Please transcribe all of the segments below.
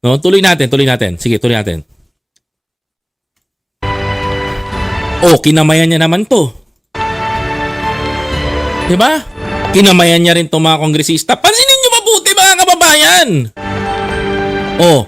No, tuloy natin, tuloy natin. Sige, tuloy natin. Oh, kinamayan niya naman to. 'Di ba? Kinamayan niya rin to mga kongresista. Pansinin niyo mabuti mga kababayan. Oh.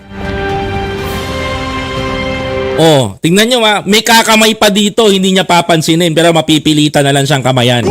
Oh, tingnan niyo ha, may kakamay pa dito, hindi niya papansinin pero mapipilitan na lang siyang kamayan.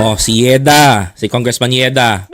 Oh, si Yeda, si Congressman Yeda.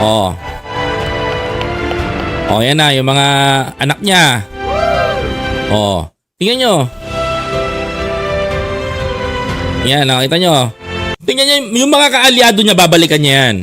Oh. Oh, yan na, yung mga anak niya. Oh, tingnan nyo. Yan, nakita nyo. Tingnan nyo, yung mga kaalyado niya, babalikan niya yan.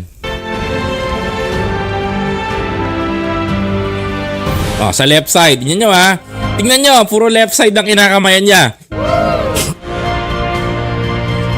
Oh, sa left side. Tingnan nyo ha. Tingnan nyo, puro left side ang kinakamayan niya.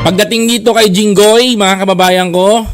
Pagdating dito kay Jinggoy, mga kababayan ko,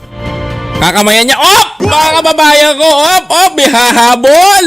kakamayan niya, op! Mga kababayan ko, op! Op! May hahabol!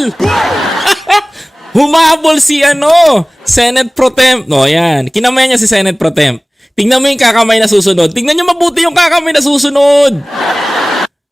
Humabol si ano, Senate Pro Temp. No, yan. Kinamayan niya si Senate Pro Temp. Tingnan mo yung kakamay na susunod. Tingnan nyo mabuti yung kakamay na susunod.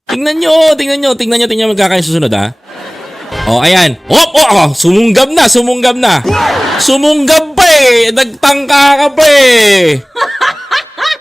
Tingnan nyo, tingnan nyo, tingnan nyo, tingnan kakamay na susunod ha. Oh, ayan. Op, oh, oh, sumunggab na, sumunggab na. Sumunggab pa eh. Nagtangka ka pa eh.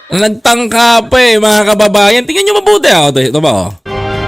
Nagtangka pa eh, mga kababayan. Tingnan nyo mabuti. Oh, ito, ito ba oh.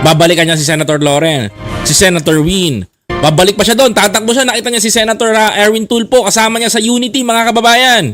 Babalikan niya si Senator Loren. Si Senator Win. Babalik pa siya doon. Tatakbo siya. Nakita niya si Senator uh, Erwin Tulpo. Kasama niya sa Unity, mga kababayan.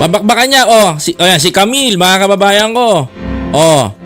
Babakbakan niya. Oh, si, oh yan, si Camille, mga kababayan ko. Oh.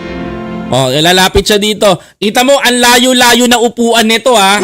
Oh, lalapit siya dito. Kita mo, ang layo-layo na upuan nito ha.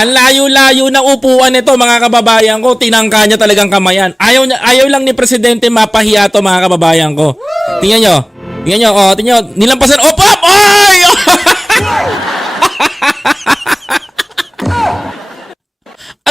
Ang layo-layo na upuan nito mga kababayan ko. Tinangka niya talagang kamayan. Ayaw, ayaw lang ni Presidente mapahiya to mga kababayan ko. Tingnan nyo. Tingnan nyo. Oh, tingnan nyo. Nilampasan. Op, op! Oy!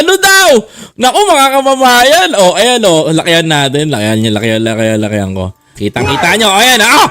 ano daw? Naku mga kababayan. Oh, ayan oh. Lakihan natin. Lakihan niya, lakihan, lakihan, lakihan ko. Kitang-kita nyo. Ayan. Ah!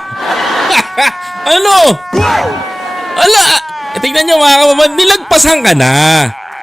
ano? Ala! Eh, tingnan nyo mga kababayan. Nilagpasan ka na.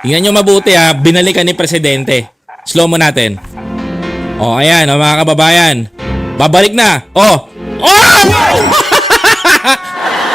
Tingnan nyo mabuti ha. Binalikan ni Presidente. Slow mo natin. Oh, ayan. Oh, mga kababayan. Babalik na. Oh. Oh!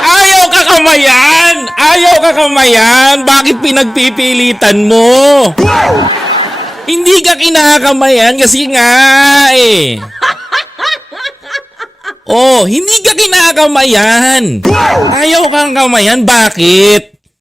Ayaw ka kamayan! Ayaw ka kamayan! Bakit pinagpipilitan mo? Hindi ka kinakamayan kasi nga eh. Oh, hindi ka kinakamayan. Ayaw kang kamayan. Bakit?